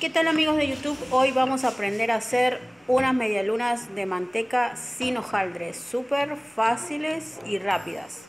¿Qué tal amigos de YouTube? Hoy vamos a aprender a hacer unas medialunas de manteca sin hojaldre, súper fáciles y rápidas.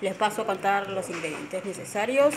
Les paso a contar los ingredientes necesarios.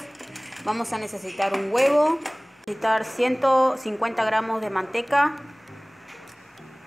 Vamos a necesitar un huevo, necesitar 150 gramos de manteca,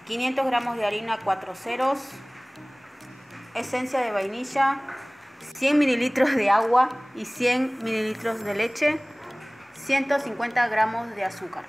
500 gramos de harina 4 ceros, esencia de vainilla, 100 mililitros de agua y 100 mililitros de leche 150 gramos de azúcar.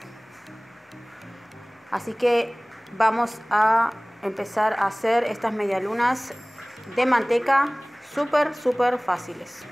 Así que vamos a empezar a hacer estas medialunas de manteca súper, súper fáciles.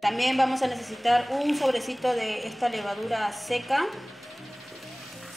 También vamos a necesitar un sobrecito de esta levadura seca.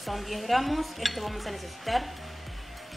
Son 10 gramos, esto vamos a necesitar.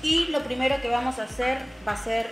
Y lo primero que vamos a hacer va a ser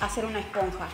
hacer una esponja.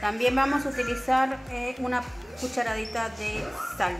También vamos a utilizar eh, una cucharadita de sal.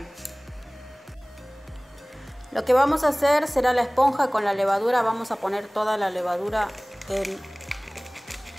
Lo que vamos a hacer será la esponja con la levadura. Vamos a poner toda la levadura en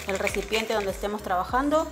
el recipiente donde estemos trabajando.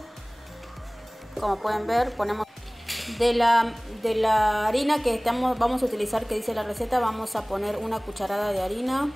Como pueden ver, ponemos de la, de la harina que vamos a utilizar, que dice la receta, vamos a poner una cucharada de harina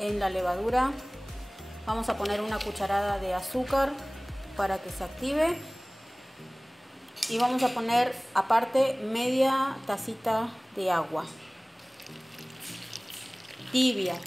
en la levadura. Vamos a poner una cucharada de azúcar para que se active. Y vamos a poner aparte media tacita de agua. Tibia.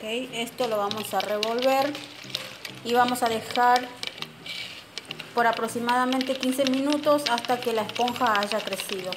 Esto lo vamos a revolver y vamos a dejar por aproximadamente 15 minutos hasta que la esponja haya crecido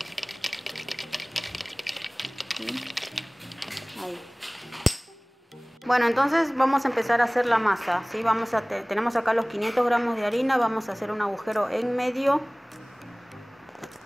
bueno, entonces vamos a empezar a hacer la masa. ¿sí? Vamos a tenemos acá los 500 gramos de harina, vamos a hacer un agujero en medio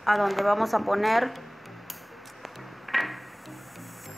a donde vamos a poner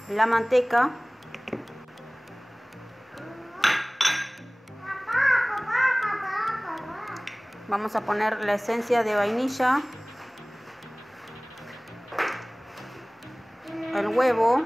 la manteca. Vamos a poner la esencia de vainilla, el huevo,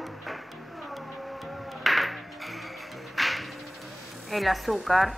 el azúcar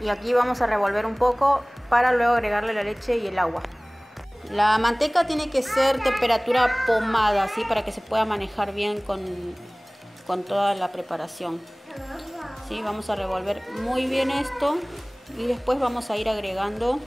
y aquí vamos a revolver un poco para luego agregarle la leche y el agua la manteca tiene que ser temperatura pomada así para que se pueda manejar bien con, con toda la preparación ¿Sí? vamos a revolver muy bien esto y después vamos a ir agregando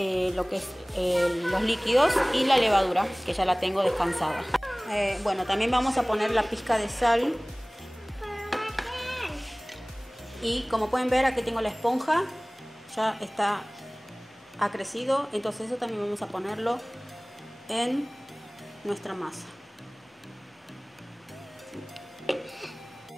eh, lo que es eh, los líquidos y la levadura, que ya la tengo descansada. Eh, bueno, también vamos a poner la pizca de sal. Y como pueden ver, aquí tengo la esponja, ya está, ha crecido, entonces eso también vamos a ponerlo en nuestra masa.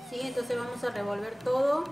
Sí, entonces vamos a revolver todo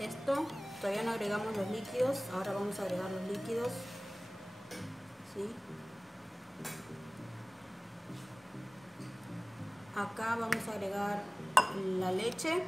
esto todavía no agregamos los líquidos ahora vamos a agregar los líquidos. Acá vamos a agregar la leche.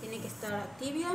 Tiene que estar tibia.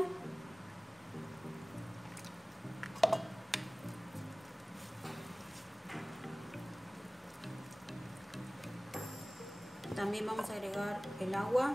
También vamos a agregar el agua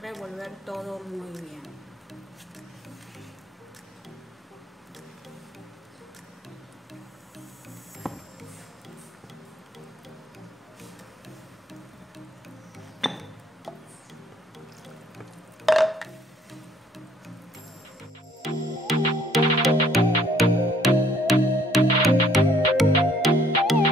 revolver todo muy bien.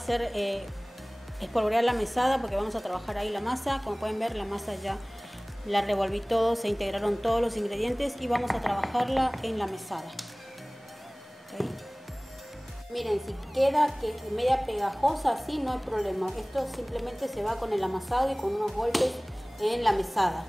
Ser eh, espolvorear la mesada porque vamos a trabajar ahí la masa. Como pueden ver, la masa ya la revolví todo, se integraron todos los ingredientes y vamos a trabajarla en la mesada. Miren, si queda que media pegajosa así, no hay problema. Esto simplemente se va con el amasado y con unos golpes en la mesada.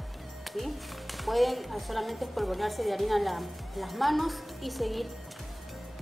Pueden solamente espolvorearse de harina las manos y seguir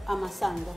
amasando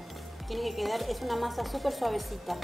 tiene que quedar, es una masa súper suavecita.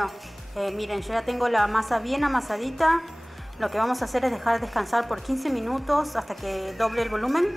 Bueno, eh, miren, ya tengo la masa bien amasadita. Lo que vamos a hacer es dejar descansar por 15 minutos hasta que doble el volumen.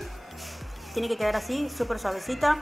Tiene que quedar así, súper suavecita.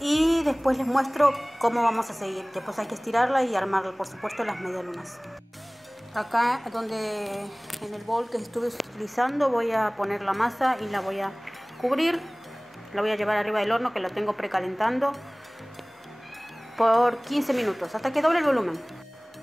Y después les muestro cómo vamos a seguir. Después hay que estirarla y armarla, por supuesto, las medialunas. Acá donde en el bol que estuve utilizando voy a poner la masa y la voy a cubrir. La voy a llevar arriba del horno que lo tengo precalentando por 15 minutos hasta que doble el volumen.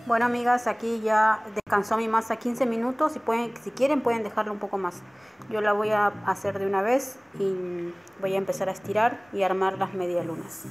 Bueno amigas, aquí ya descansó mi masa 15 minutos y pueden, si quieren pueden dejarla un poco más. Yo la voy a hacer de una vez y voy a empezar a estirar y armar las medialunas.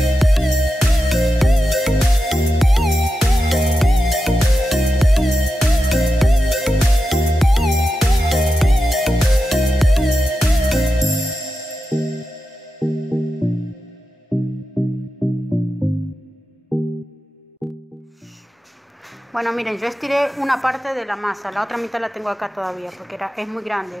Bueno, miren, yo estiré una parte de la masa, la otra mitad la tengo acá todavía porque es muy grande.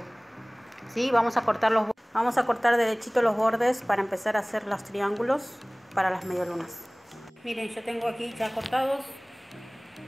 ¿Sí? Vamos a cortar los vamos a cortar derechito los bordes para empezar a hacer los triángulos para las medialunas. Miren, yo tengo aquí ya cortados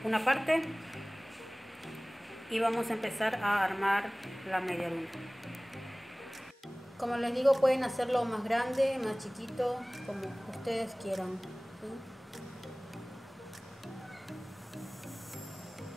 una parte y vamos a empezar a armar la media luna. Como les digo, pueden hacerlo más grande, más chiquito, como ustedes quieran.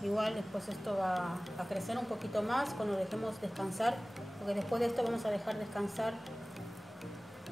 Igual después esto va a crecer un poquito más cuando dejemos descansar, porque después de esto vamos a dejar descansar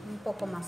un poco más.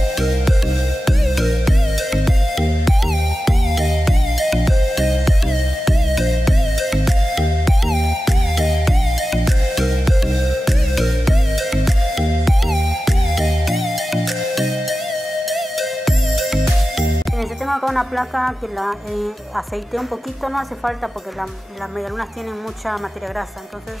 Una placa que la eh, un poquito, no hace falta porque las medialunas tienen mucha materia grasa, entonces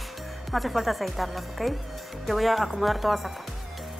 no hace falta aceitarlas, ¿ok? Yo voy a acomodar todas acá.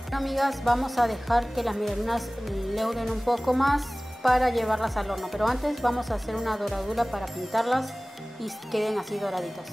Bueno, amigas, vamos a dejar que las medialunas leuren un poco más para llevarlas al horno, pero antes vamos a hacer una doradura para pintarlas y queden así doraditas.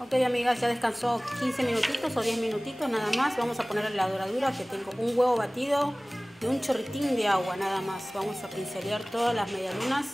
Ok amigas, ya descansó 15 minutitos o 10 minutitos nada más. Vamos a ponerle la doradura que tengo un huevo batido, un chorritín de agua nada más. Vamos a pincelear todas las medialunas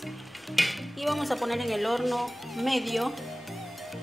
y vamos a poner en el horno medio,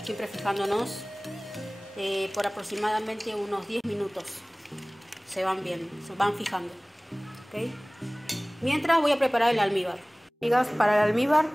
siempre fijándonos, eh, por aproximadamente unos 10 minutos. Se van bien, se van fijando. Mientras voy a preparar el almíbar. Amigas, para el almíbar,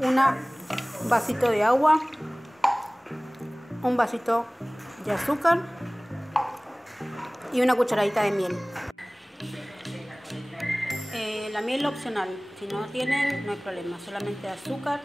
un vasito de agua, un vasito de azúcar y una cucharadita de miel la miel opcional, si no tienen no hay problema, solamente azúcar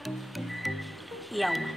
y agua.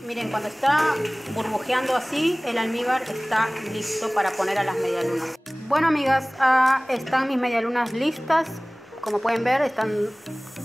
Miren, cuando está burbujeando así, el almíbar está listo para poner a las medialunas. Bueno, amigas, ah, están mis medialunas listas. Como pueden ver, están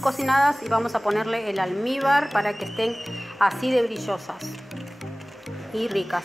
cocinadas y vamos a ponerle el almíbar para que estén así de brillosas y ricas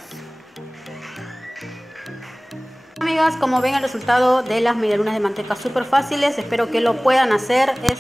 como ven el resultado de las medialunas de manteca súper fáciles, espero que lo puedan hacer. Es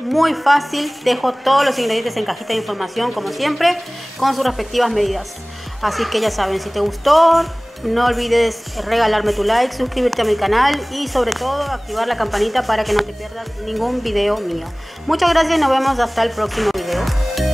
muy fácil. Dejo todos los ingredientes en cajita de información como siempre con sus respectivas medidas. Así que ya saben, si te gustó, no olvides regalarme tu like, suscribirte a mi canal y sobre todo activar la campanita para que no te pierdas ningún video mío. Muchas gracias y nos vemos hasta el próximo video.